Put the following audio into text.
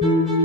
Música